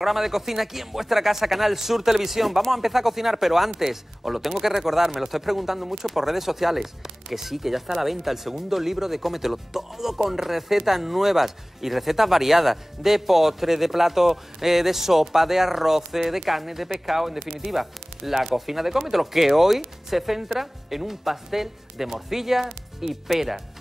Programa de cocina aquí en vuestra casa, Canal Sur Televisión. Vamos a empezar a cocinar, pero antes, os lo tengo que recordar, me lo estoy preguntando mucho por redes sociales. Que sí, que ya está a la venta el segundo libro de Cómetelo, todo con recetas nuevas y recetas variadas, de postre, de plato, eh, de sopa, de arroz, de carne, de pescado, en definitiva, la cocina de Cómetelo, que hoy se centra en un pastel de morcilla y pera.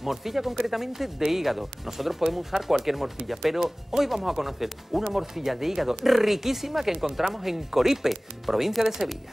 Morcilla concretamente de hígado. Nosotros podemos usar cualquier morcilla, pero hoy vamos a conocer una morcilla de hígado riquísima que encontramos en Coripe, provincia de Sevilla.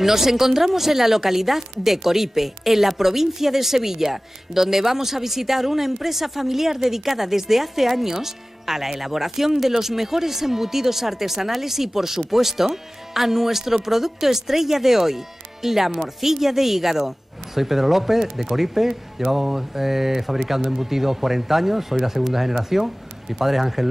Nos encontramos en la localidad de Coripe, en la provincia de Sevilla, donde vamos a visitar una empresa familiar dedicada desde hace años a la elaboración de los mejores embutidos artesanales y, por supuesto, a nuestro producto estrella de hoy, la morcilla de hígado. Soy Pedro López, de Coripe, llevamos eh, fabricando embutidos 40 años, soy la segunda generación, mi padre es Ángel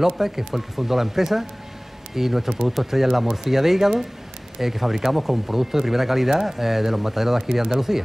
López, que fue el que fundó la empresa, y nuestro producto estrella es la morcilla de hígado, eh, que fabricamos con productos de primera calidad eh, de los mataderos de aquí de Andalucía.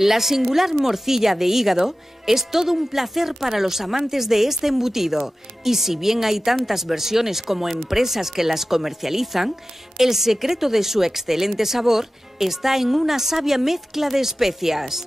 La singular morcilla de hígado es todo un placer para los amantes de este embutido y si bien hay tantas versiones como empresas que las comercializan, el secreto de su excelente sabor está en una sabia mezcla de especias.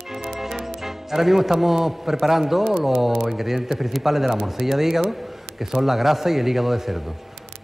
Ahora mismo estamos preparando los ingredientes principales de la morcilla de hígado, que son la grasa y el hígado de cerdo.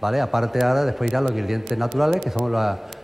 ¿vale? Aparte ahora después irán los ingredientes naturales, que son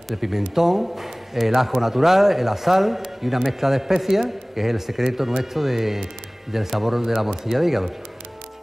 el pimentón, el ajo natural, la sal y una mezcla de especias, que es el secreto nuestro del sabor de la morcilla de hígado.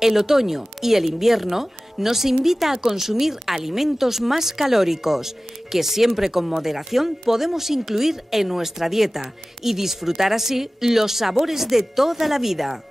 El otoño y el invierno nos invita a consumir alimentos más calóricos, que siempre con moderación podemos incluir en nuestra dieta y disfrutar así los sabores de toda la vida.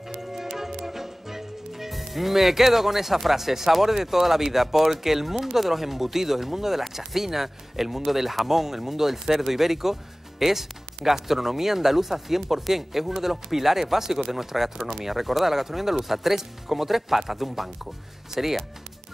Me quedo con esa frase, sabores de toda la vida, porque el mundo de los embutidos, el mundo de las chacinas, el mundo del jamón, el mundo del cerdo ibérico, es gastronomía andaluza 100%. Es uno de los pilares básicos de nuestra gastronomía. Recordad, la gastronomía andaluza, tres, como tres patas de un banco. Sería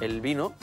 el vino,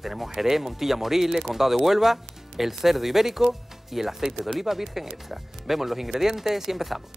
tenemos Jerez, Montilla Moriles, Condado de Huelva, el cerdo ibérico y el aceite de oliva virgen extra. Vemos los ingredientes y empezamos.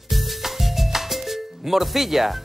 Morcilla,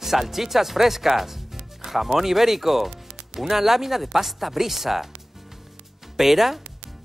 salchichas frescas, jamón ibérico, una lámina de pasta brisa, pera,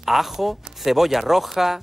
ajo, cebolla roja,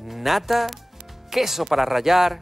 nata, queso para rallar,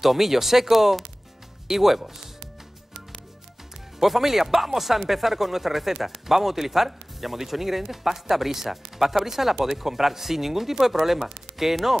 tomillo seco y huevos. Pues familia, vamos a empezar con nuestra receta. Vamos a utilizar, ya hemos dicho en ingredientes, pasta brisa. Pasta brisa la podéis comprar sin ningún tipo de problema. Que no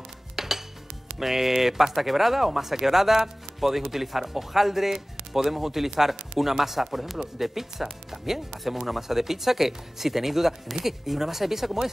eh, pasta quebrada o masa quebrada, podéis utilizar hojaldre, podemos utilizar una masa, por ejemplo, de pizza. También hacemos una masa de pizza que, si tenéis dudas, Enrique, ¿y una masa de pizza cómo es?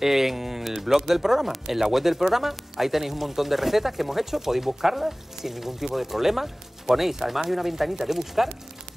En el blog del programa, en la web del programa, ahí tenéis un montón de recetas que hemos hecho, podéis buscarlas sin ningún tipo de problema. Ponéis, además hay una ventanita de buscar,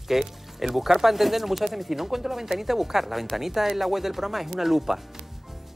que el buscar para entendernos muchas veces me dicen, no encuentro la ventanita de buscar. La ventanita en la web del programa es una lupa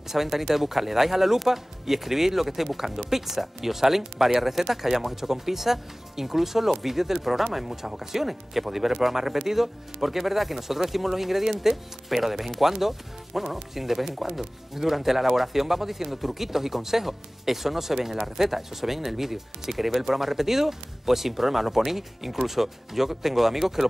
esa ventanita de buscar, le dais a la lupa y escribís lo que estáis buscando, pizza, y os salen varias recetas que hayamos hecho con pizza, incluso los vídeos del programa en muchas ocasiones, que podéis ver el programa repetido, porque es verdad que nosotros decimos los ingredientes, pero de vez en cuando, bueno, no, sin de vez en cuando, durante la elaboración vamos diciendo truquitos y consejos. Eso no se ven en la receta, eso se ve en el vídeo. Si queréis ver el programa repetido, pues sin problema, lo ponéis, incluso yo tengo amigos que lo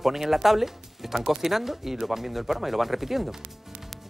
ponen en la tablet, están cocinando y lo van viendo el programa y lo van repitiendo.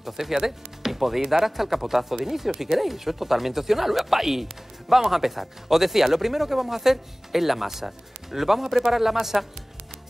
Entonces, fíjate, y podéis dar hasta el capotazo de inicio si queréis, eso es totalmente opcional. Y vamos a empezar. Os decía, lo primero que vamos a hacer es la masa. Vamos a preparar la masa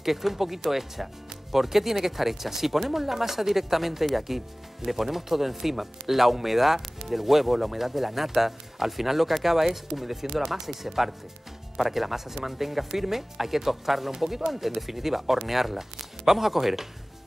que esté un poquito hecha. ¿Por qué tiene que estar hecha? Si ponemos la masa directamente y aquí, le ponemos todo encima, la humedad del huevo, la humedad de la nata, al final lo que acaba es humedeciendo la masa y se parte. Para que la masa se mantenga firme hay que tostarla un poquito antes, en definitiva, hornearla. Vamos a coger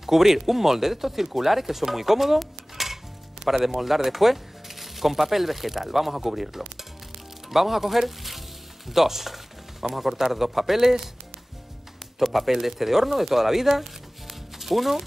cubrir un molde de estos circulares que son muy cómodos para desmoldar después con papel vegetal. Vamos a cubrirlo. Vamos a coger dos. Vamos a cortar dos papeles. Esto es papel de este de horno de toda la vida. Uno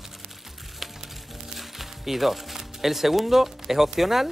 y dos. El segundo es opcional,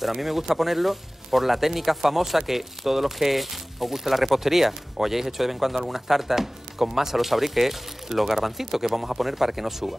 pero a mí me gusta ponerlo por la técnica famosa que todos los que os guste la repostería o hayáis hecho de vez en cuando algunas tartas con masa lo sabréis que es los garbancitos que vamos a poner para que no suba.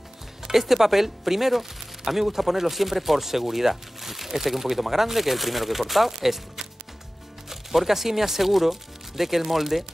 Este papel, primero, a mí me gusta ponerlo siempre por seguridad. Este que es un poquito más grande, que es el primero que he cortado, este. Porque así me aseguro de que el molde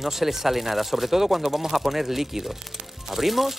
no se le sale nada, sobre todo cuando vamos a poner líquidos. Abrimos,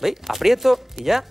¿veis? Aprieto y ya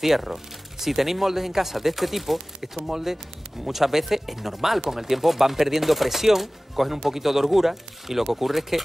cierro. Si tenéis moldes en casa de este tipo, estos moldes muchas veces es normal, con el tiempo van perdiendo presión, cogen un poquito de holgura y lo que ocurre es que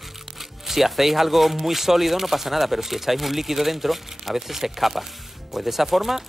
si hacéis algo muy sólido no pasa nada, pero si echáis un líquido dentro, a veces se escapa. Pues de esa forma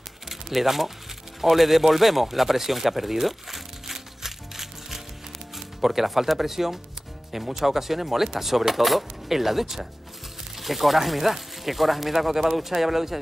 le damos o le devolvemos la presión que ha perdido. Porque la falta de presión en muchas ocasiones molesta, sobre todo en la ducha. Qué coraje me da, qué coraje me da cuando te vas a duchar y abre la ducha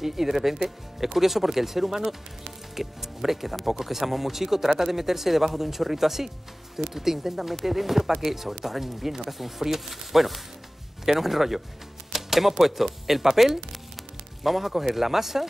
y de repente es curioso porque el ser humano hombre, que tampoco es que seamos muy chicos, trata de meterse debajo de un chorrito así. Entonces tú te intentas meter dentro para que, sobre todo ahora en invierno que hace un frío. Bueno, que no me enrollo. Hemos puesto el papel, vamos a coger la masa,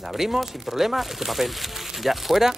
la abrimos sin problema, este papel ya fuera,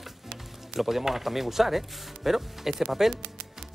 lo podemos también usar, ¿eh? Pero este papel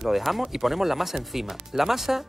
lo dejamos y ponemos la masa encima. La masa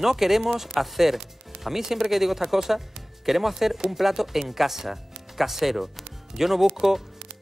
no queremos hacer, a mí siempre que digo estas cosas, queremos hacer un plato en casa, casero. Yo no busco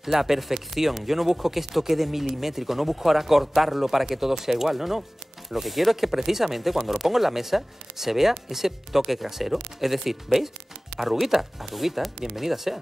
la perfección, yo no busco que esto quede milimétrico, no busco ahora cortarlo para que todo sea igual, no, no. Lo que quiero es que precisamente cuando lo pongo en la mesa se vea ese toque casero. Es decir, ¿veis? Arruguitas, arruguitas, bienvenida sea.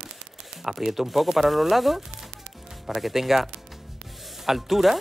Aprieto un poco para los lados, para que tenga altura.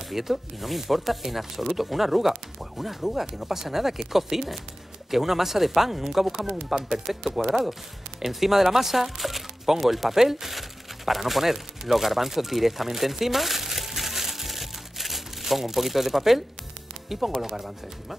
Aprieto y no me importa en absoluto. Una arruga, pues una arruga, que no pasa nada, que es cocina que es una masa de pan. Nunca buscamos un pan perfecto, cuadrado. Encima de la masa pongo el papel para no poner los garbanzos directamente encima. Pongo un poquito de papel y pongo los garbanzos encima.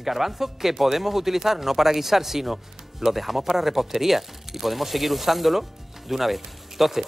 Garbanzos que podemos utilizar no para guisar, sino los dejamos para repostería y podemos seguir usándolo de una vez. Entonces,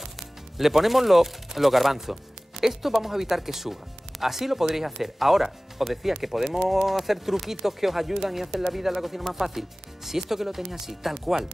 le ponemos los, los garbanzos. Esto vamos a evitar que suba. Así lo podréis hacer. Ahora, os decía que podemos hacer truquitos que os ayudan y hacen la vida en la cocina más fácil. Si esto que lo tenéis así, tal cual,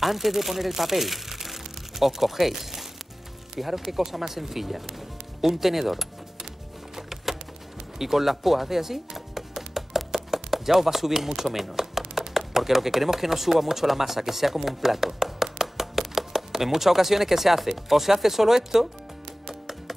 antes de poner el papel, os cogéis, fijaros qué cosa más sencilla, un tenedor y con las púas de así, ya os va a subir mucho menos. Porque lo que queremos es que no suba mucho la masa, que sea como un plato. En muchas ocasiones, ¿qué se hace? O se hace solo esto,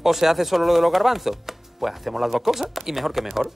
o se hace solo lo de los garbanzos. Pues hacemos las dos cosas y mejor que mejor.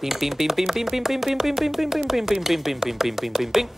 Pim, pim, pim, pim, pim, pim, pim, pim, pim, pim, pim, pim, pim, pim, pim, pim, pim, pim, pim, pim.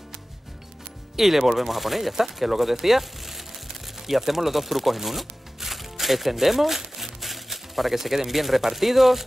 Y le volvemos a poner, ya está, que es lo que os decía. Y hacemos los dos trucos en uno. Extendemos para que se queden bien repartidos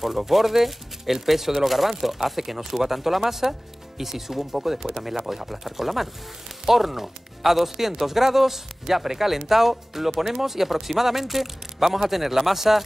por los bordes. El peso de los garbanzos hace que no suba tanto la masa y si sube un poco después también la podéis aplastar con la mano. Horno a 200 grados, ya precalentado, lo ponemos y aproximadamente vamos a tener la masa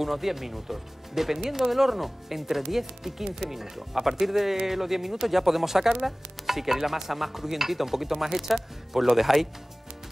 unos 10 minutos. Dependiendo del horno, entre 10 y 15 minutos. A partir de los 10 minutos ya podemos sacarla. Si queréis la masa más crujientita, un poquito más hecha, pues lo dejáis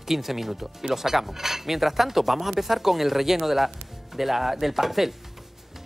15 minutos y lo sacamos. Mientras tanto, vamos a empezar con el relleno de la, del pastel.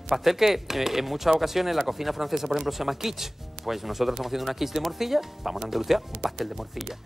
Pastel que eh, en muchas ocasiones en la cocina francesa, por ejemplo, se llama quiche. Pues nosotros estamos haciendo una quiche de morcilla, vamos a Andalucía, un pastel de morcilla.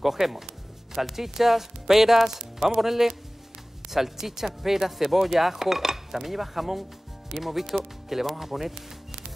Cogemos salchichas, peras, vamos a ponerle salchichas, peras, cebolla, ajo, también lleva jamón y hemos visto que le vamos a poner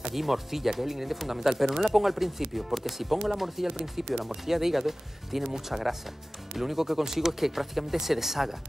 allí morcilla, que es el ingrediente fundamental, pero no la pongo al principio, porque si pongo la morcilla al principio, la morcilla de hígado tiene mucha grasa y lo único que consigo es que prácticamente se deshaga.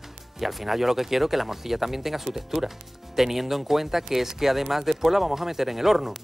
Y al final yo lo que quiero es que la morcilla también tenga su textura, teniendo en cuenta que es que además después la vamos a meter en el horno.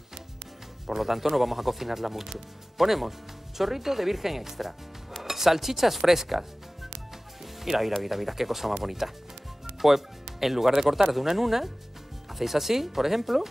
Por lo tanto no vamos a cocinarla mucho. Ponemos chorrito de virgen extra, salchichas frescas. Mira, mira, mira, mira, qué cosa más bonita. Pues en lugar de cortar de una en una, hacéis así, por ejemplo,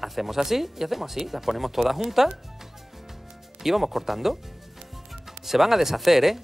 hacemos así y hacemos así, las ponemos todas juntas y vamos cortando. Se van a deshacer, ¿eh?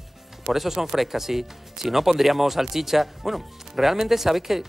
Por eso son frescas. Si, si no pondríamos salchicha... Bueno, realmente sabéis que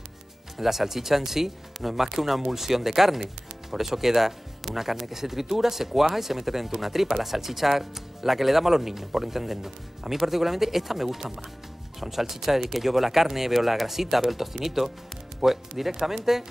la salchicha en sí no es más que una emulsión de carne. Por eso queda una carne que se tritura, se cuaja y se mete dentro de una tripa. La salchicha, la que le damos a los niños, por entendernos. A mí particularmente estas me gustan más. Son salchichas de que yo veo la carne, veo la grasita, veo el tocinito. Pues directamente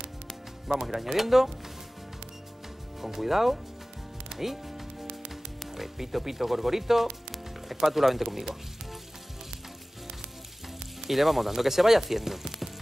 vamos a ir añadiendo con cuidado. Ahí. A ver, pito, pito, gorgorito. Espátula, vente conmigo. Y le vamos dando, que se vaya haciendo.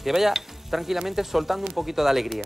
Que vaya tranquilamente soltando un poquito de alegría.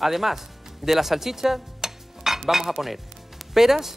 Además de las salchichas, vamos a poner peras,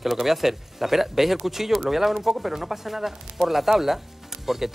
que lo que voy a hacer, la pera, veis el cuchillo, lo voy a lavar un poco, pero no pasa nada por la tabla, porque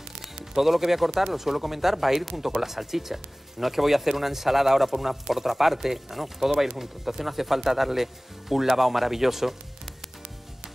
todo lo que voy a cortar, lo suelo comentar, va a ir junto con la salchicha. No es que voy a hacer una ensalada ahora por, una, por otra parte, no, no, todo va a ir junto. Entonces no hace falta darle un lavado maravilloso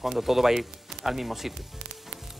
cuando todo va a ir al mismo sitio.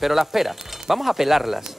Pero las peras, vamos a pelarlas.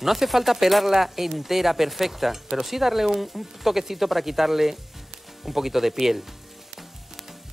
No hace falta pelarla entera, perfecta, pero sí darle un, un toquecito para quitarle un poquito de piel.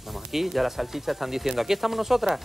Vamos aquí, ya las salchichas están diciendo, aquí estamos nosotras.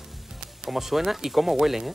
Cómo suena y cómo huelen, ¿eh?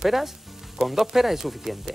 Peras, con dos peras es suficiente.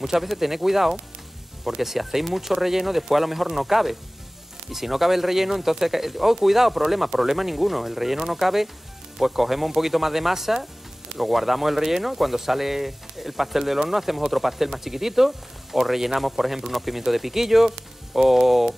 Muchas veces tened cuidado, porque si hacéis mucho relleno, después a lo mejor no cabe. Y si no cabe el relleno, entonces, oh, cuidado, problema, problema ninguno. El relleno no cabe, pues cogemos un poquito más de masa, lo guardamos el relleno, cuando sale el pastel del horno hacemos otro pastel más chiquitito, o rellenamos, por ejemplo, unos pimientos de piquillo, o,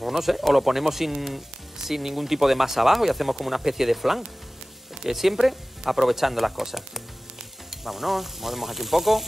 o no sé, o lo ponemos sin, sin ningún tipo de masa abajo y hacemos como una especie de flan. Que siempre aprovechando las cosas. Vámonos, movemos aquí un poco.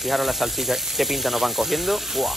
Fijaros las salchichas qué pinta nos van cogiendo. ¡Buah!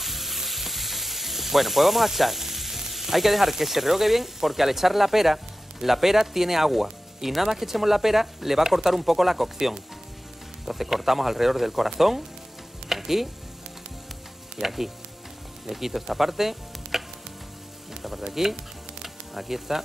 Bueno, pues vamos a echar. Hay que dejar que se rehogue bien porque al echar la pera, la pera tiene agua. Y nada más que echemos la pera, le va a cortar un poco la cocción. Entonces cortamos alrededor del corazón, aquí y aquí. Le quito esta parte, esta parte de aquí, aquí está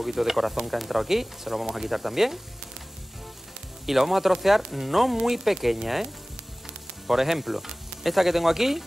poquito de corazón que ha entrado aquí, se lo vamos a quitar también. Y lo vamos a trocear no muy pequeña, ¿eh? Por ejemplo, esta que tengo aquí,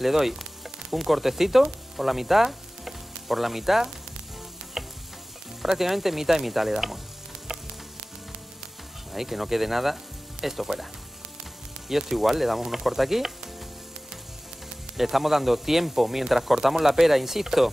le doy un cortecito por la mitad, por la mitad, prácticamente mitad y mitad le damos. Ahí, que no quede nada, esto fuera. Y esto igual, le damos unos cortes aquí. Le estamos dando tiempo mientras cortamos la pera, insisto,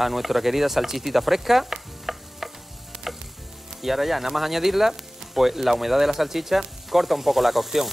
a nuestra querida salchichita fresca. Y ahora ya, nada más añadirla, pues la humedad de la salchicha corta un poco la cocción.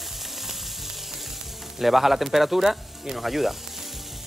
Le baja la temperatura y nos ayuda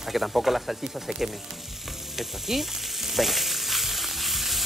a que tampoco la salchicha se queme. Esto aquí, venga.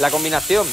La combinación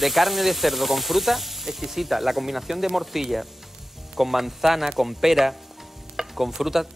de carne de cerdo con fruta, exquisita. La combinación de morcilla con manzana, con pera, con fruta,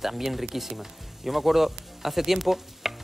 también riquísima. Yo me acuerdo hace tiempo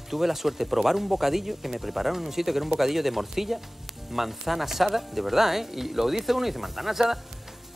tuve la suerte de probar un bocadillo que me prepararon en un sitio que era un bocadillo de morcilla, manzana asada, de verdad, ¿eh? Y lo dice uno y dice, manzana asada.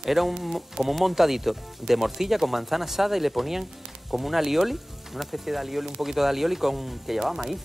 Era un, como un montadito de morcilla con manzana asada y le ponían como una alioli, una especie de alioli, un poquito de alioli con, que llevaba maíz.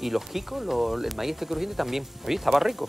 Y los quicos, el maíz este crujiente también. Oye, estaba rico.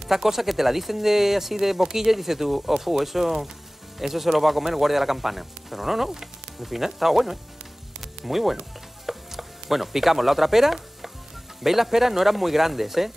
Estas cosas que te la dicen de así de boquilla y dices tú, oh, fu, eso, eso se lo va a comer el guardia de la campana. Pero no, no. Al final estaba bueno, ¿eh? Muy bueno. Bueno, picamos la otra pera. ¿Veis las peras? No eran muy grandes, ¿eh?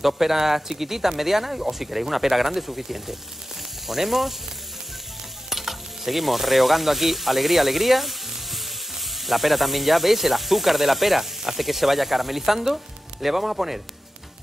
Dos peras chiquititas, medianas, o si queréis una pera grande, suficiente. Ponemos. Seguimos rehogando aquí, alegría, alegría. La pera también ya, ¿veis? El azúcar de la pera hace que se vaya caramelizando. Le vamos a poner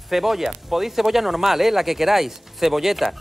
cebolla. Podéis cebolla normal, ¿eh? La que queráis. Cebolleta.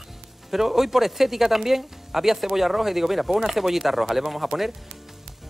Pero hoy por estética también había cebolla roja y digo, mira, pues una cebollita roja le vamos a poner.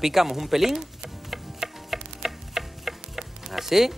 Picamos un pelín Así.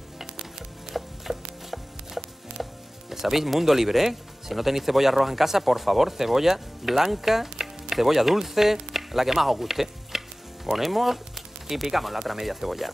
Ya sabéis, mundo libre, ¿eh? Si no tenéis cebolla roja en casa, por favor, cebolla blanca, cebolla dulce, la que más os guste. Ponemos y picamos la otra media cebolla.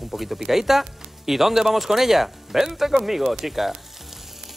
Un poquito picadita. ¿Y dónde vamos con ella? Vente conmigo, chica.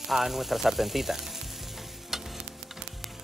A nuestra sartencita.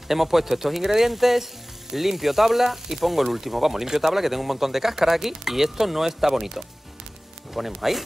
Hemos puesto estos ingredientes, limpio tabla y pongo el último. Vamos, limpio tabla que tengo un montón de cáscara aquí y esto no está bonito ponemos ahí,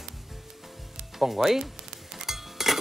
pongo ahí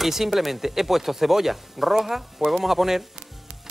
y simplemente he puesto cebolla roja, pues vamos a poner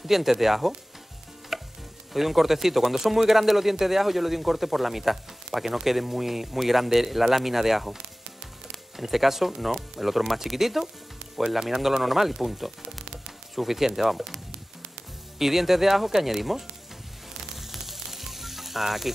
dientes de ajo. Le doy un cortecito. Cuando son muy grandes los dientes de ajo, yo le doy un corte por la mitad, para que no quede muy, muy grande la lámina de ajo. En este caso, no, el otro es más chiquitito, pues laminándolo normal y punto. Suficiente, vamos. Y dientes de ajo que añadimos. Aquí.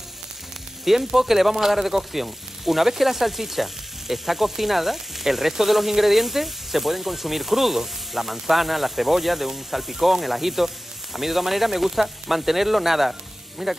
Tiempo que le vamos a dar de cocción. Una vez que la salchicha está cocinada, el resto de los ingredientes se pueden consumir crudos. La manzana, la cebolla, de un salpicón, el ajito. A mí de todas maneras me gusta mantenerlo nada. Mira,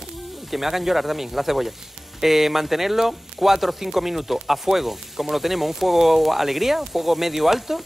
que me hagan llorar también la cebolla. Eh, mantenerlo 4 o 5 minutos a fuego. Como lo tenemos, un fuego alegría, fuego medio alto,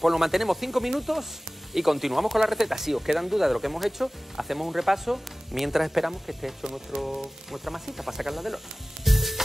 pues lo mantenemos 5 minutos y continuamos con la receta. Si os quedan dudas de lo que hemos hecho, hacemos un repaso mientras esperamos que esté hecho nuestro, nuestra masita para sacarla del horno.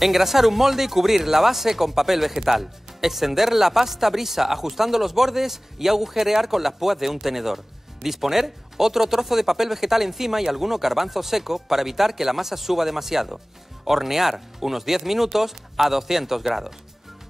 Engrasar un molde y cubrir la base con papel vegetal. Extender la pasta brisa ajustando los bordes y agujerear con las púas de un tenedor. Disponer otro trozo de papel vegetal encima y algunos garbanzos secos para evitar que la masa suba demasiado. Hornear unos 10 minutos a 200 grados.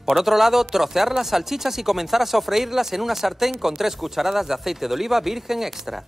Por otro lado, trocear las salchichas y comenzar a sofreírlas en una sartén con 3 cucharadas de aceite de oliva virgen extra.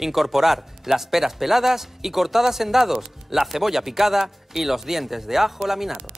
Incorporar las peras peladas y cortadas en dados, la cebolla picada y los dientes de ajo laminados.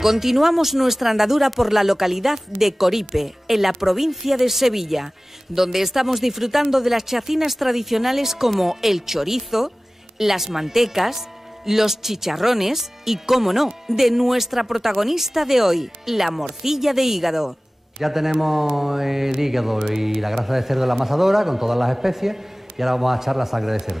Continuamos nuestra andadura por la localidad de Coripe, en la provincia de Sevilla, donde estamos disfrutando de las chacinas tradicionales como el chorizo, las mantecas, los chicharrones y, como no, de nuestra protagonista de hoy, la morcilla de hígado. Ya tenemos el hígado y la grasa de cerdo en la amasadora con todas las especies y ahora vamos a echar la sangre de cerdo.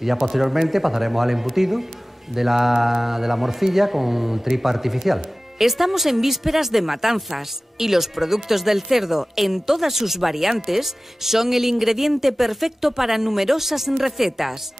Y ya posteriormente pasaremos al embutido de la, de la morcilla con tripa artificial. Estamos en vísperas de matanzas y los productos del cerdo en todas sus variantes son el ingrediente perfecto para numerosas recetas.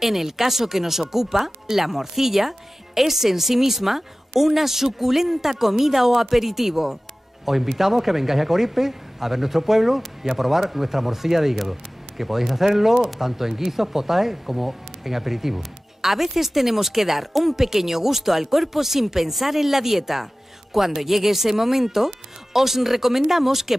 En el caso que nos ocupa, la morcilla es en sí misma una suculenta comida o aperitivo. Os invitamos que vengáis a Coripe a ver nuestro pueblo y a probar nuestra morcilla de hígado, que podéis hacerlo tanto en guisos, potajes como en aperitivo. A veces tenemos que dar un pequeño gusto al cuerpo sin pensar en la dieta. Cuando llegue ese momento, os recomendamos que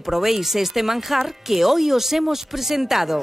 probéis este manjar que hoy os hemos presentado.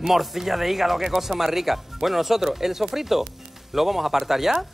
Morcilla de hígado, qué cosa más rica. Bueno, nosotros el sofrito lo vamos a apartar ya,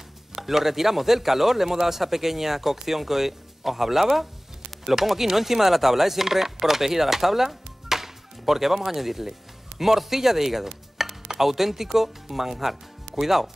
lo retiramos del calor, le hemos dado esa pequeña cocción que os hablaba. Lo pongo aquí, no encima de la tabla, siempre protegida las tablas, porque vamos a añadirle Morcilla de hígado. Auténtico manjar. Cuidado,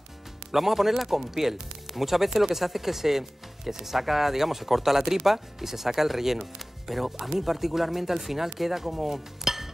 vamos a ponerla con piel. Muchas veces lo que se hace es que se, que se saca, digamos, se corta la tripa y se saca el relleno. Pero a mí particularmente al final queda como,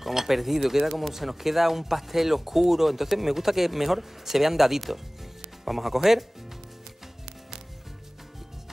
como perdido, queda como se nos queda un pastel oscuro. Entonces me gusta que mejor se vean daditos. Vamos a coger.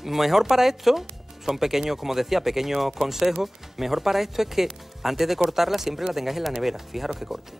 Mejor para esto, son pequeños, como decía, pequeños consejos. Mejor para esto es que antes de cortarla siempre la tengáis en la nevera. Fijaros que corte.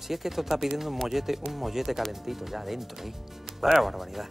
Si es que esto está pidiendo un mollete, un mollete calentito ya adentro ahí. ¡Qué barbaridad!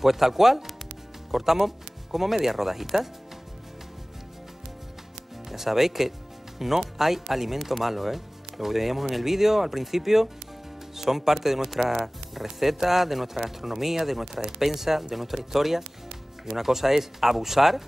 Pues tal cual, cortamos como medias rodajitas. Ya sabéis que no hay alimento malo, ¿eh? Lo veíamos en el vídeo al principio. Son parte de nuestra receta, de nuestra gastronomía, de nuestra despensa, de nuestra historia. Y una cosa es abusar,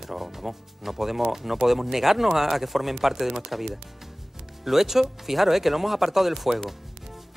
pero vamos, no podemos, no podemos negarnos a, que formen parte de nuestra vida. Lo he hecho, fijaros, eh, que lo hemos apartado del fuego.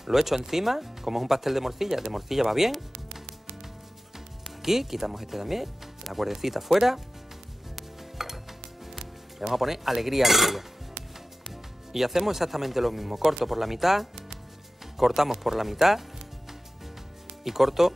Lo he hecho encima, como es un pastel de morcilla, de morcilla va bien. Aquí, quitamos este también, la cuerdecita fuera. Le vamos a poner alegría alegría. Y hacemos exactamente lo mismo. Corto por la mitad, cortamos por la mitad y corto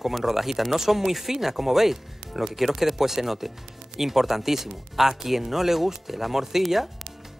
como en rodajitas. No son muy finas, como veis. Lo que quiero es que después se note. Importantísimo. A quien no le guste la morcilla,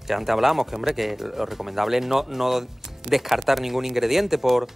que antes hablábamos que, hombre, que lo recomendable es no, no descartar ningún ingrediente por,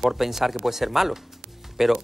por pensar que puede ser malo. Pero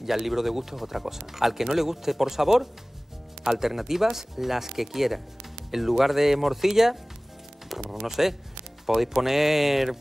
ya el libro de gusto es otra cosa. Al que no le guste por sabor, alternativas las que quiera. En lugar de morcilla, no sé, podéis poner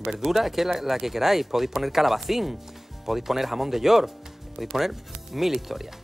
verdura, es que la, la que queráis. Podéis poner calabacín, podéis poner jamón de york, podéis poner mil historias.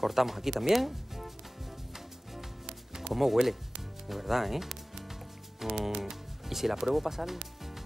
Cortamos aquí también. ¿Cómo huele? De verdad, ¿eh? Mm, y si la pruebo pasar,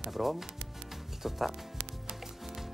la probamos. Esto está.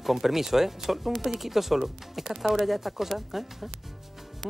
Con permiso, ¿eh? Solo, un pellizquito solo. Es que hasta ahora ya estas cosas. ¿eh? ¿Eh?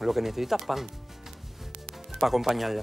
Mm. Lo que necesitas es pan. Para acompañarla.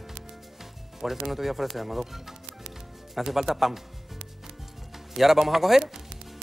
Por eso no te voy a ofrecer, Amador. Me hace falta pan. Y ahora vamos a coger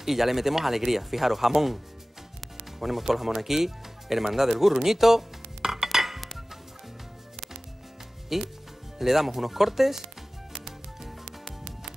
y ya le metemos alegría. Fijaros, jamón. Ponemos todo el jamón aquí. Hermandad del gurruñito. Y le damos unos cortes.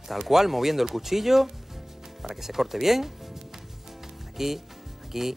Tal cual, moviendo el cuchillo para que se corte bien. Aquí, aquí,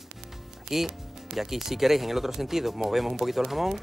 aquí y aquí. Si queréis en el otro sentido, movemos un poquito el jamón.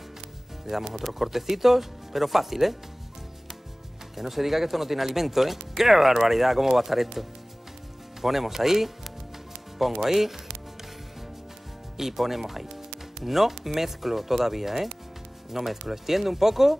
Le damos otros cortecitos, pero fácil, ¿eh? Que no se diga que esto no tiene alimento, ¿eh? ¡Qué barbaridad! ¿Cómo va a estar esto? Ponemos ahí, pongo ahí y ponemos ahí. No mezclo todavía, ¿eh? No mezclo. Extiendo un poco.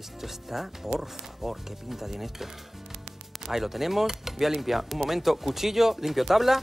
Esto está, por favor, qué pinta tiene esto. Ahí lo tenemos. Voy a limpiar un momento. Cuchillo, limpio tabla.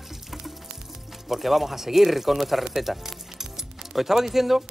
Porque vamos a seguir con nuestra receta. Os estaba diciendo,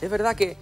es verdad que,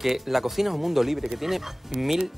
que la cocina es un mundo libre, que tiene mil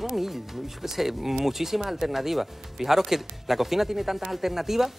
no mil, yo qué sé, muchísimas alternativas. Fijaros que la cocina tiene tantas alternativas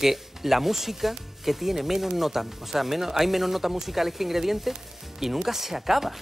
que la música que tiene menos notas, o sea, menos, hay menos notas musicales que ingredientes y nunca se acaba.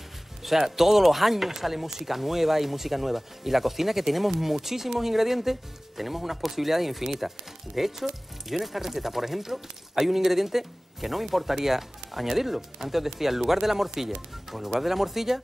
O sea, todos los años sale música nueva y música nueva. Y la cocina que tenemos muchísimos ingredientes, tenemos unas posibilidades infinitas. De hecho, yo en esta receta, por ejemplo, hay un ingrediente que no me importaría añadirlo. Antes os decía, en lugar de la morcilla, pues en lugar de la morcilla,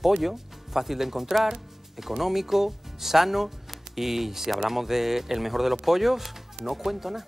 pollo, fácil de encontrar, económico, sano y si hablamos del mejor de los pollos, no cuento nada.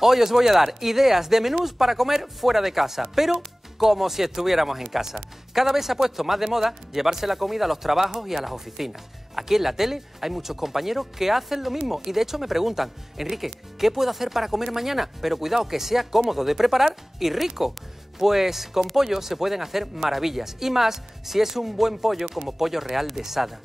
Hoy os voy a dar ideas de menús para comer fuera de casa, pero como si estuviéramos en casa. Cada vez se ha puesto más de moda llevarse la comida a los trabajos y a las oficinas. Aquí en la tele hay muchos compañeros que hacen lo mismo y de hecho me preguntan, Enrique, ¿qué puedo hacer para comer mañana? Pero cuidado, que sea cómodo de preparar y rico. Pues con pollo se pueden hacer maravillas y más si es un buen pollo como pollo real de Sada.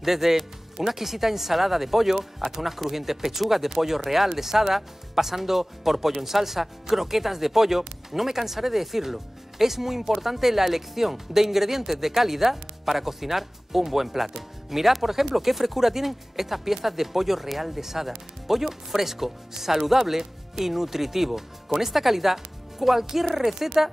Desde una exquisita ensalada de pollo hasta unas crujientes pechugas de pollo real de Sada, pasando por pollo en salsa, croquetas de pollo, no me cansaré de decirlo es muy importante la elección de ingredientes de calidad para cocinar un buen plato. Mirad, por ejemplo, qué frescura tienen estas piezas de pollo real de Sada. Pollo fresco, saludable y nutritivo. Con esta calidad, cualquier receta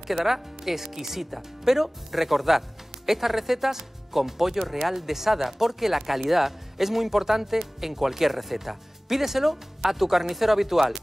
quedará exquisita. Pero recordad, estas recetas con pollo real de Sada, porque la calidad es muy importante en cualquier receta. Pídeselo a tu carnicero habitual.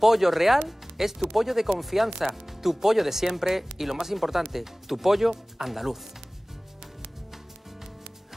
Pollo real es tu pollo de confianza, tu pollo de siempre y lo más importante, tu pollo andaluz.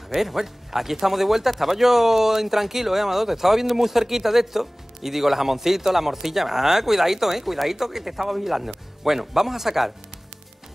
A ver, bueno, aquí estamos de vuelta. Estaba yo intranquilo, ¿eh, Amador? Te estaba viendo muy cerquita de esto y digo, las jamoncitos, la morcilla. Ah, cuidadito, ¿eh? Cuidadito que te estaba vigilando. Bueno, vamos a sacar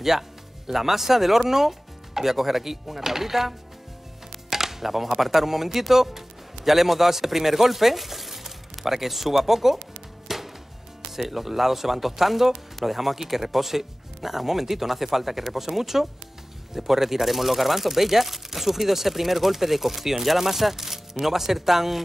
ya la masa del horno. Voy a coger aquí una tablita. La vamos a apartar un momentito. Ya le hemos dado ese primer golpe para que suba poco los lados se van tostando, lo dejamos aquí que repose, nada, un momentito, no hace falta que repose mucho. Después retiraremos los garbanzos. ¿Veis? Ya ha sufrido ese primer golpe de cocción. Ya la masa no va a ser tan,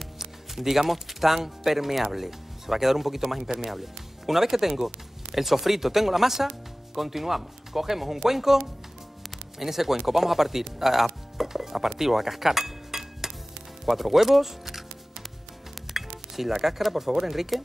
digamos, tan permeable. Se va a quedar un poquito más impermeable. Una vez que tengo el sofrito, tengo la masa, continuamos. Cogemos un cuenco. En ese cuenco vamos a partir, a, partir o a cascar cuatro huevos. Sin la cáscara, por favor, Enrique.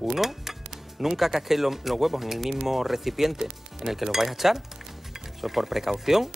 Uno, nunca casquéis los, huevos en el mismo recipiente en el que los vais a echar. Eso es por precaución.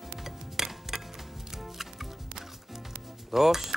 Dos,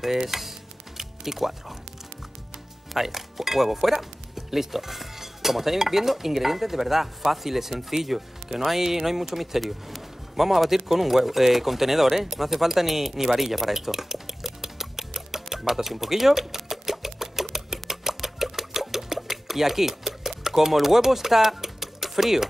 tres y cuatro. Ahí, huevo fuera, listo. Como estáis viendo, ingredientes de verdad fáciles, sencillos, que no hay, no hay mucho misterio. Vamos a batir con un huevo, eh, contenedor, ¿eh? No hace falta ni, ni varilla para esto. Bato así un poquillo y aquí, como el huevo está frío,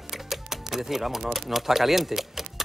es decir, vamos, no, está caliente,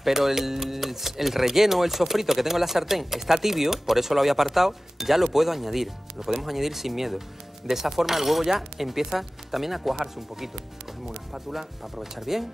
pero el, el, relleno, el sofrito que tengo en la sartén está tibio, por eso lo había apartado, ya lo puedo añadir, lo podemos añadir sin miedo. De esa forma el huevo ya empieza también a cuajarse un poquito. Cogemos una espátula para aprovechar bien.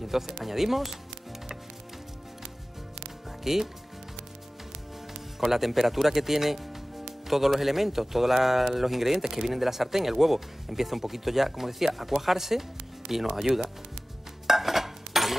Y entonces añadimos aquí, con la temperatura que tiene todos los elementos, todos los ingredientes que vienen de la sartén, el huevo empieza un poquito ya, como decía, a cuajarse y nos ayuda.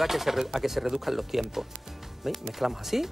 A que se, reduzcan los tiempos. ¿Veis? Mezclamos así.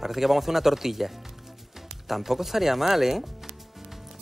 Parece que vamos a hacer una tortilla. Tampoco estaría mal, ¿eh?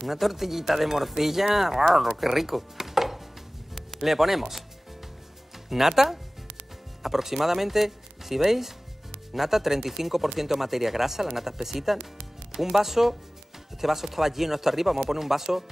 Una tortillita de morcilla. ¡Qué rico! Le ponemos nata, aproximadamente, si veis, Nata, 35% de materia grasa, la nata espesita. Un vaso, este vaso estaba lleno hasta arriba, vamos a poner un vaso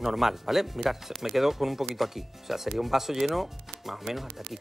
normal, ¿vale? Mirad, me quedo con un poquito aquí. O sea, sería un vaso lleno más o menos hasta aquí.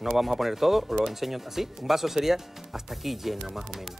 No vamos a poner todo, os lo enseño así. Un vaso sería hasta aquí lleno, más o menos.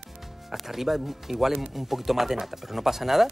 Hasta arriba igual es un poquito más de nata, pero no pasa nada.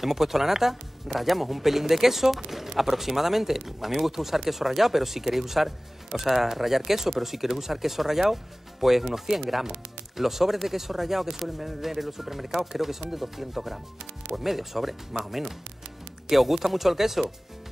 Hemos puesto la nata, rayamos un pelín de queso, aproximadamente, a mí me gusta usar queso rallado, pero si queréis usar, o sea, rayar queso, pero si queréis usar queso rallado, pues unos 100 gramos. Los sobres de queso rallado que suelen vender en los supermercados creo que son de 200 gramos. Pues medio sobre, más o menos. ¿Que os gusta mucho el queso?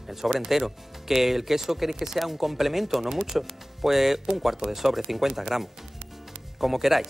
El sobre entero. ¿Que el queso queréis que sea un complemento, no mucho? Pues un cuarto de sobre, 50 gramos. Como queráis.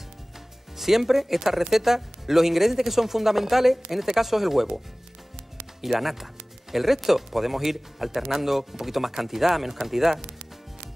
Siempre esta receta, los ingredientes que son fundamentales, en este caso es el huevo y la nata. El resto podemos ir alternando un poquito más cantidad, menos cantidad.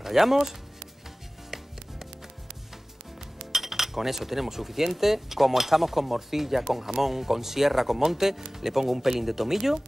Rayamos Con eso tenemos suficiente. Como estamos con morcilla, con jamón, con sierra, con monte, le pongo un pelín de tomillo.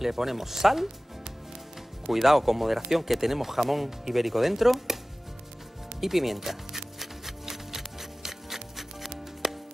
Le ponemos sal. Cuidado con moderación que tenemos jamón ibérico dentro. Y pimienta.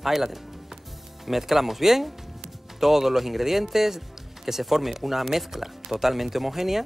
Ahí la tenemos. Mezclamos bien todos los ingredientes, que se forme una mezcla totalmente homogénea.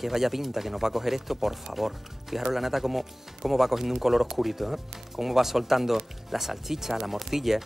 Que vaya pinta que nos va a coger esto, por favor. Fijaros la nata cómo, cómo va cogiendo un color oscurito, ¿eh? cómo va soltando la salchicha, la morcilla,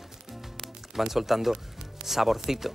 van soltando saborcito.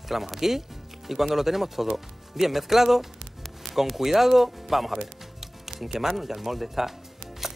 Mezclamos aquí y cuando lo tenemos todo bien mezclado, con cuidado, vamos a ver, sin quemarnos, ya el molde está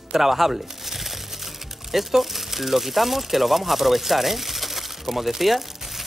trabajable. Esto lo quitamos, que lo vamos a aprovechar, ¿eh? Como os decía,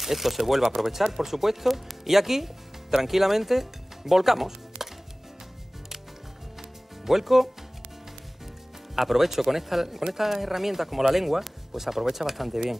esto se vuelve a aprovechar, por supuesto, y aquí, tranquilamente, volcamos. Vuelco, aprovecho con, estas herramientas como la lengua, pues aprovecha bastante bien.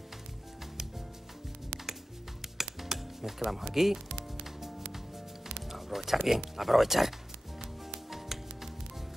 Mezclamos aquí. Aprovechar bien, aprovechar.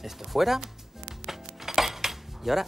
Esto fuera. Y ahora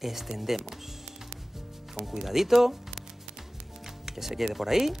extendemos. Con cuidadito. Que se quede por ahí.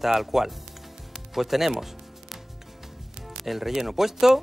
Tal cual. Pues tenemos el relleno puesto.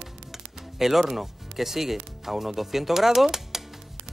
El horno que sigue a unos 200 grados.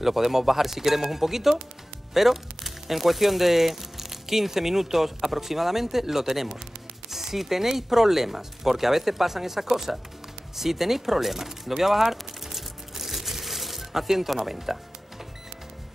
Lo podemos bajar si queremos un poquito. Pero en cuestión de 15 minutos aproximadamente lo tenemos. Si tenéis problemas, porque a veces pasan esas cosas, si tenéis problemas, lo voy a bajar a 190.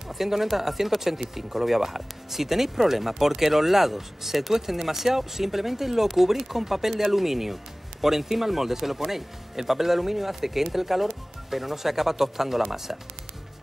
A 190, a 185 lo voy a bajar. Si tenéis problemas porque los lados se tuesten demasiado, simplemente lo cubrís con papel de aluminio. Por encima del molde se lo ponéis. El papel de aluminio hace que entre el calor, pero no se acaba tostando la masa.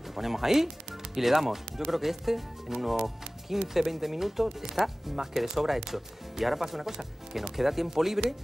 Lo ponemos ahí y le damos, yo creo que este, en unos 15, 20 minutos, está más que de sobra hecho. Y ahora pasa una cosa, que nos queda tiempo libre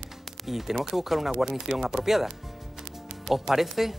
y tenemos que buscar una guarnición apropiada. ¿Os parece?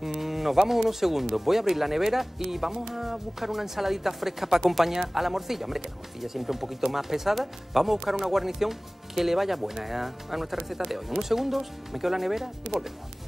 Mm, nos vamos unos segundos, voy a abrir la nevera y vamos a buscar una ensaladita fresca para acompañar a la morcilla. Hombre, que la morcilla siempre un poquito más pesada. Vamos a buscar una guarnición que le vaya buena a, a nuestra receta de hoy. Unos segundos, me quedo en la nevera y volvemos.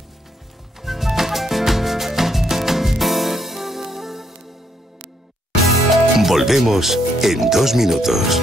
Volvemos en dos minutos.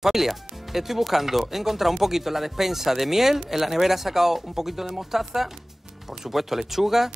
Familia, estoy buscando encontrar un poquito la despensa de miel. En la nevera he sacado un poquito de mostaza, por supuesto lechuga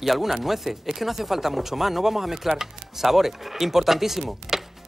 y algunas nueces. Es que no hace falta mucho más, no vamos a mezclar sabores. Importantísimo,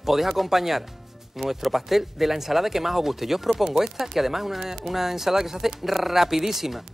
podéis acompañar nuestro pastel de la ensalada que más os guste. Yo os propongo esta, que además es una ensalada que se hace rapidísima.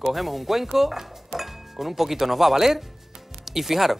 Cogemos un cuenco, con un poquito nos va a valer. Y fijaros,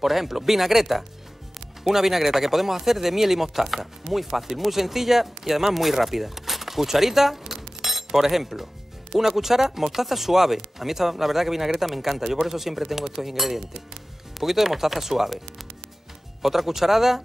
por ejemplo, vinagreta. Una vinagreta que podemos hacer de miel y mostaza. Muy fácil, muy sencilla y además muy rápida. Cucharita, por ejemplo, una cuchara mostaza suave. A mí esta, la verdad que vinagreta me encanta, yo por eso siempre tengo estos ingredientes. Un poquito de mostaza suave. Otra cucharada.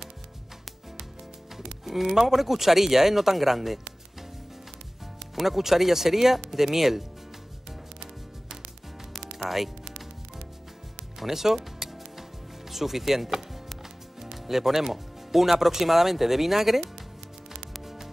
mm, Vamos a poner cucharilla, ¿eh? no tan grande. Una cucharilla sería de miel. Ahí. Con eso, suficiente le ponemos una aproximadamente de vinagre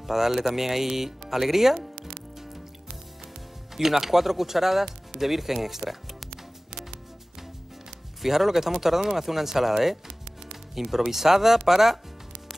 para darle también ahí alegría y unas cuatro cucharadas de virgen extra. Fijaros lo que estamos tardando en hacer una ensalada, ¿eh? Improvisada para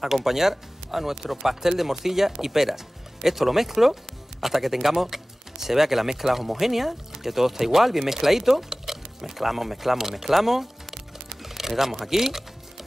acompañar a nuestro pastel de morcilla y peras. Esto lo mezclo hasta que tengamos, se vea que la mezcla es homogénea, que todo está igual, bien mezcladito. Mezclamos, mezclamos, mezclamos. Le damos aquí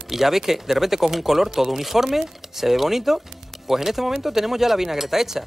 y ya veis que de repente coge un color todo uniforme, se ve bonito. Pues en este momento tenemos ya la vinagreta hecha.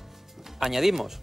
Añadimos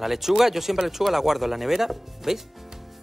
la lechuga, yo siempre la lechuga la guardo en la nevera, ¿veis?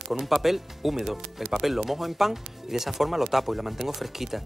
Con un papel húmedo. El papel lo mojo en pan y de esa forma lo tapo y la mantengo fresquita.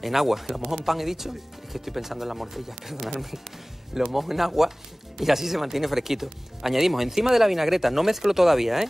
En agua, lo mojo en pan he dicho, es que estoy pensando en las morcillas, perdonadme. Lo mojo en agua y así se mantiene fresquito. Añadimos encima de la vinagreta, no mezclo todavía, ¿eh?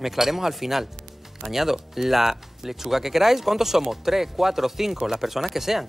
Mezclaremos al final. Añado la lechuga que queráis. ¿Cuántos somos? ¿Tres, cuatro, cinco? Las personas que sean.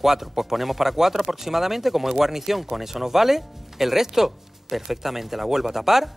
Cuatro. Pues ponemos para cuatro aproximadamente, como es guarnición, con eso nos vale. El resto, perfectamente, la vuelvo a tapar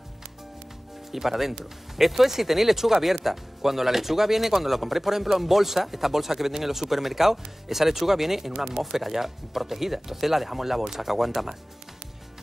y para adentro. Esto es si tenéis lechuga abierta. Cuando la lechuga viene, cuando la compréis, por ejemplo, en bolsa, estas bolsas que venden en los supermercados, esa lechuga viene en una atmósfera ya protegida. Entonces la dejamos en la bolsa, que aguanta más.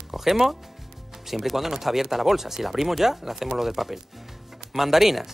Cogemos, siempre y cuando no está abierta la bolsa. Si la abrimos ya, le hacemos lo del papel. Mandarinas.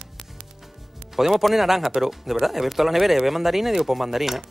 Podemos poner naranja, pero de verdad, he abierto la nevera y veo mandarina y digo, pues mandarina.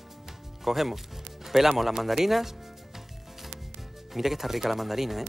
Cogemos, pelamos las mandarinas. Mira que está rica la mandarina, ¿eh?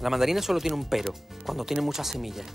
La mandarina solo tiene un pero, cuando tiene muchas semillas.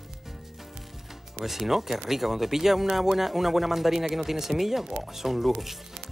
Porque si no, qué rica. Cuando te pillas una buena, una buena mandarina que no tiene semillas, eso es un lujo.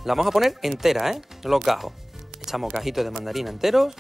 La vamos a poner entera, ¿eh? Los gajos. Echamos gajitos de mandarina enteros.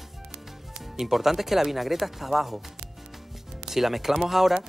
Importante es que la vinagreta está abajo. Si la mezclamos ahora,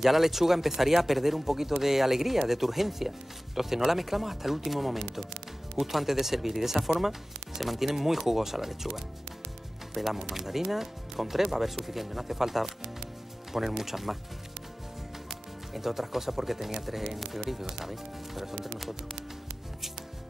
ya la lechuga empezaría a perder un poquito de alegría, de turgencia. Entonces no la mezclamos hasta el último momento, justo antes de servir. Y de esa forma se mantiene muy jugosa la lechuga. Pelamos mandarina, con tres va a haber suficiente, no hace falta poner muchas más. Entre otras cosas porque tenía tres en frigorífico, ¿sabéis? Pero son entre nosotros.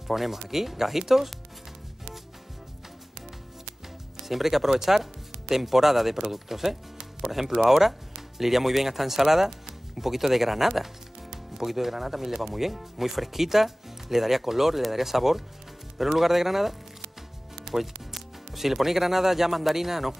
Ponemos aquí gajitos. Siempre hay que aprovechar temporada de productos, ¿eh? Por ejemplo, ahora le iría muy bien a esta ensalada un poquito de granada. Un poquito de granada también le va muy bien. Muy fresquita, le daría color, le daría sabor. Pero en lugar de granada, pues si le ponéis granada ya mandarina, no.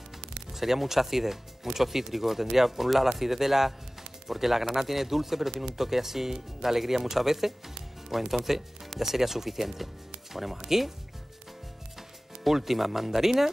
Sería mucha acidez, mucho cítrico. Tendría por un lado la acidez de la... Porque la granada tiene dulce, pero tiene un toque así de alegría muchas veces. Pues entonces ya sería suficiente. Ponemos aquí. Última mandarina.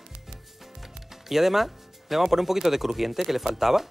Y además le vamos a poner un poquito de crujiente que le faltaba.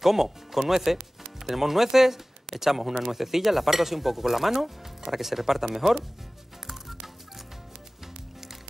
¿Cómo? Con nueces. Tenemos nueces, echamos unas nuececillas, la parto así un poco con la mano para que se repartan mejor.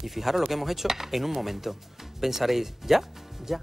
Y fijaros lo que hemos hecho en un momento. Pensaréis, ¿ya? Ya.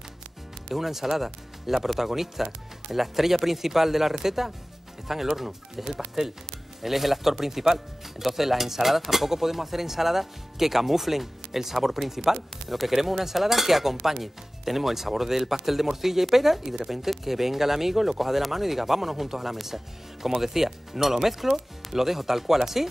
Es una ensalada. La protagonista, la estrella principal de la receta, está en el horno. Es el pastel. Él es el actor principal. Entonces las ensaladas tampoco podemos hacer ensaladas que camuflen el sabor principal. Lo que queremos es una ensalada que acompañe. Tenemos el sabor del pastel de morcilla y pera y de repente que venga el amigo, lo coja de la mano y diga vámonos juntos a la mesa. Como decía, no lo mezclo, lo dejo tal cual así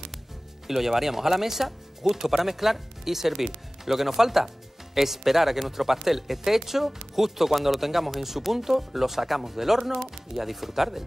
y lo llevaríamos a la mesa justo para mezclar y servir. Lo que nos falta, esperar a que nuestro pastel esté hecho, justo cuando lo tengamos en su punto, lo sacamos del horno y a disfrutar de él.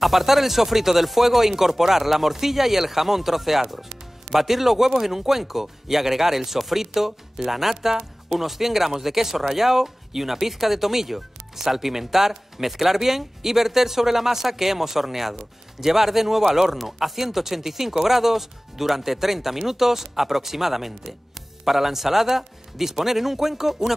Apartar el sofrito del fuego e incorporar la morcilla y el jamón troceados. Batir los huevos en un cuenco y agregar el sofrito, la nata, unos 100 gramos de queso rallado y una pizca de tomillo. Salpimentar, mezclar bien y verter sobre la masa que hemos horneado. Llevar de nuevo al horno a 185 grados durante 30 minutos aproximadamente. Para la ensalada, disponer en un cuenco una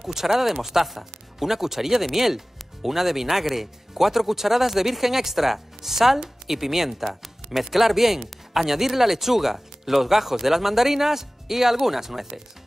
cucharada de mostaza, una cucharilla de miel, una de vinagre, cuatro cucharadas de virgen extra, sal y pimienta. Mezclar bien, añadir la lechuga, los gajos de las mandarinas y algunas nueces.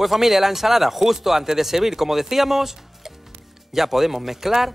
Pues familia, la ensalada justo antes de servir, como decíamos, ya podemos mezclar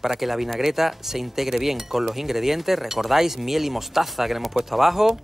para que la vinagreta se integre bien con los ingredientes. Recordáis miel y mostaza que le hemos puesto abajo.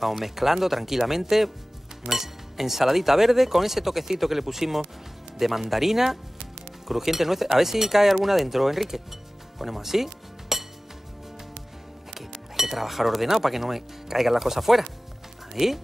Vamos mezclando tranquilamente. Una ensaladita verde con ese toquecito que le pusimos de mandarina, crujiente nueces. A ver si cae alguna dentro, Enrique. Ponemos así. Hay que, hay que trabajar ordenado para que no me caigan las cosas fuera. Ahí.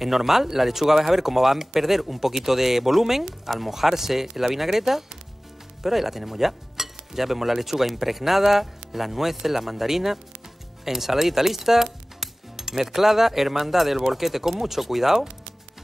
Es normal, la lechuga vais a ver cómo va a perder un poquito de volumen al mojarse en la vinagreta, pero ahí la tenemos ya. Ya vemos la lechuga impregnada, las nueces, la mandarina, ensaladita lista, mezclada, hermandad del bolquete con mucho cuidado.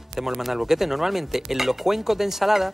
Hacemos hermandad del bolquete. Normalmente en los cuencos de ensalada,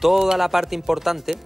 toda la parte importante,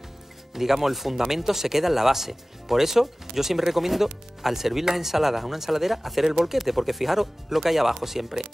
digamos el fundamento, se queda en la base. Por eso yo siempre recomiendo al servir las ensaladas a una ensaladera hacer el bolquete, porque fijaros lo que hay abajo siempre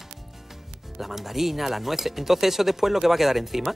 la mandarina, las nueces. Entonces eso después lo que va a quedar encima.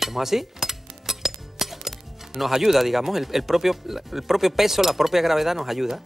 Hacemos así. Nos ayuda, digamos, el, el propio, el propio peso, la propia gravedad nos ayuda.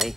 Ahí.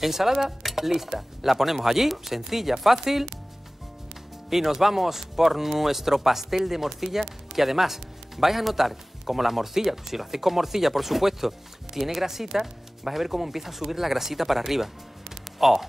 Ensalada lista. La ponemos allí, sencilla, fácil. Y nos vamos por nuestro pastel de morcilla, que además vais a notar como la morcilla, si lo hacéis con morcilla, por supuesto, tiene grasita, vais a ver cómo empieza a subir la grasita para arriba. ¡Oh!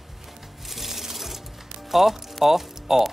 Oh, oh, oh.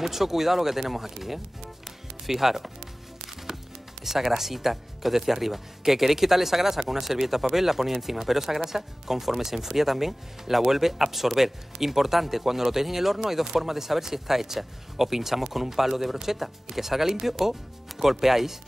Mucho cuidado lo que tenemos aquí, ¿eh? Fijaros. Esa grasita que os decía arriba. Que queréis quitarle esa grasa con una servilleta de papel, la ponéis encima. Pero esa grasa, conforme se enfría también, la vuelve a absorber. Importante, cuando lo tenéis en el horno hay dos formas de saber si está hecha. O pinchamos con un palo de brocheta y que salga limpio, o golpeáis.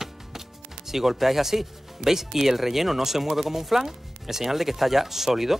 Si golpeáis así, ¿veis? Y el relleno no se mueve como un flan, es señal de que está ya sólido.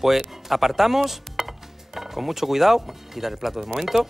Pues apartamos, con mucho cuidado, quitar el plato de momento.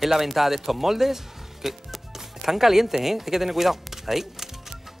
Es la ventaja de estos moldes, que están calientes, ¿eh? hay que tener cuidado. Ahí.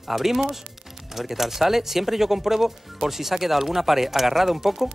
Abrimos A ver qué tal sale. Siempre yo compruebo por si se ha quedado alguna pared agarrada un poco,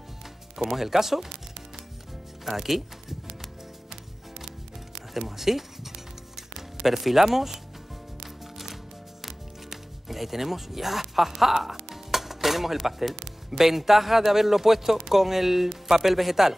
como es el caso. Aquí. Hacemos así. Perfilamos. Y ahí tenemos, ya, ja, tenemos el pastel. Ventaja de haberlo puesto con el papel vegetal.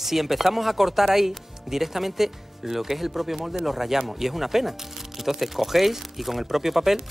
Si empezamos a cortar ahí, directamente lo que es el propio molde lo rayamos y es una pena. Entonces cogéis y con el propio papel,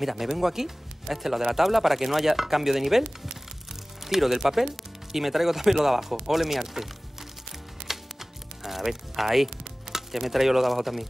mira, me vengo aquí, este es lo de la tabla para que no haya cambio de nivel, tiro del papel y me traigo también lo de abajo. Ole mi arte. A ver, ahí, que me traigo lo de abajo también.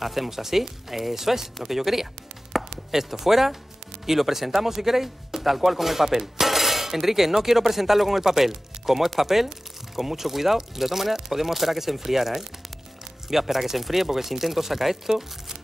Hacemos así, eso es lo que yo quería. Esto fuera y lo presentamos si queréis, tal cual con el papel. Enrique, no quiero presentarlo con el papel. Como es papel, con mucho cuidado. De todas maneras, podemos esperar que se enfriara, ¿eh? Voy a esperar que se enfríe porque si intento sacar esto,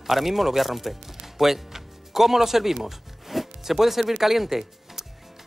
ahora mismo lo voy a romper. Pues, ¿cómo lo servimos? ¿Se puede servir caliente?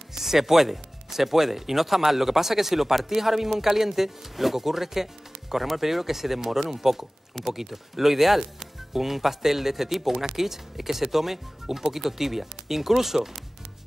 Se puede, se puede. Y no está mal. Lo que pasa es que si lo partís ahora mismo en caliente, lo que ocurre es que corremos el peligro que se desmorone un poco, un poquito. Lo ideal, un pastel de este tipo, una quiche, es que se tome un poquito tibia. Incluso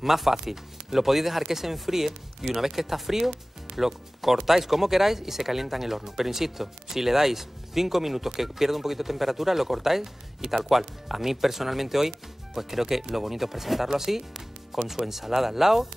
más fácil. Lo podéis dejar que se enfríe y una vez que está frío, lo cortáis como queráis y se calienta en el horno. Pero insisto, si le dais 5 minutos que pierde un poquito de temperatura, lo cortáis y tal cual. A mí personalmente hoy, pues creo que lo bonito es presentarlo así, con su ensalada al lado,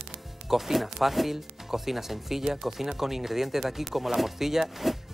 cocina fácil, cocina sencilla, cocina con ingredientes de aquí como la morcilla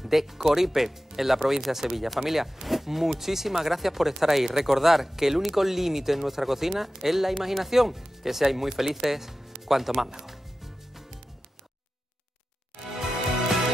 de Coripe en la provincia de Sevilla. Familia, muchísimas gracias por estar ahí. Recordar que el único límite en nuestra cocina es la imaginación. Que seáis muy felices, cuanto más mejor.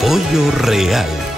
Pollo Real